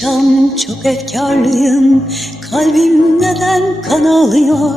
çok efkarlıyım. Kalbim neden kan ağlıyor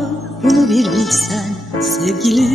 Bunu bir bilsen sevgili.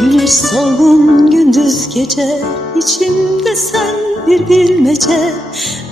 Güneş solgun gündüz gece içimde sen bir bilmece.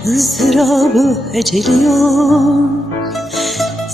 Izdırabı heceliyor.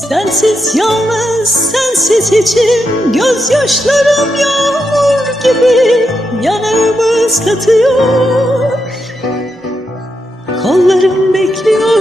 Sensiz yalnız sensiz içim Gözyaşlarım yağmur gibi Yanağımı ıslatıyor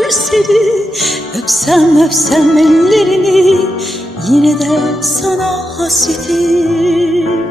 seni Öpsem öpsem ellerini Yine de sana hasretim.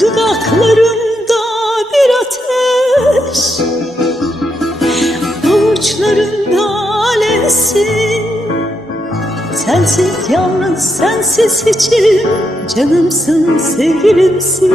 Dudaklarımda bir ateş Avuçlarında alevsin Sensiz yalnız sensiz hiçim Canımsın sevgilimsin.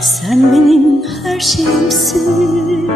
Sen benim her şeyimsin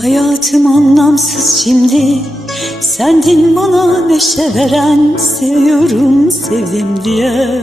Hayatım anlamsız şimdi. Sendin bana neşe veren Seviyorum sevdim diye.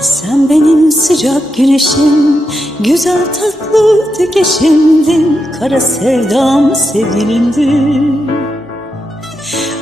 Sen benim sıcak güneşim Güzel tatlı tek eşimdin Kara sevdam sevgilimdin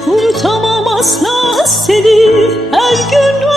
Unutamam asla seni Her gün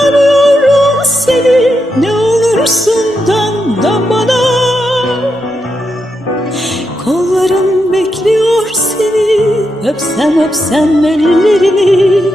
Öpsem öpsem ellerini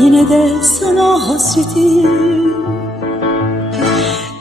Yine de sana hasretim.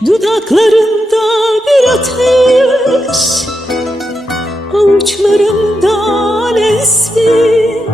Dudaklarında bir ateş Avuçlarımda alevsin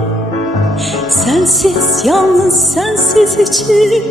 Sensiz yalnız sensiz için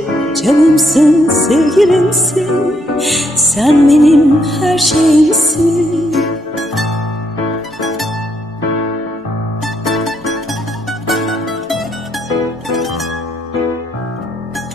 Canımsın sevgilimsin. Sen benim her şeyimsin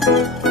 Música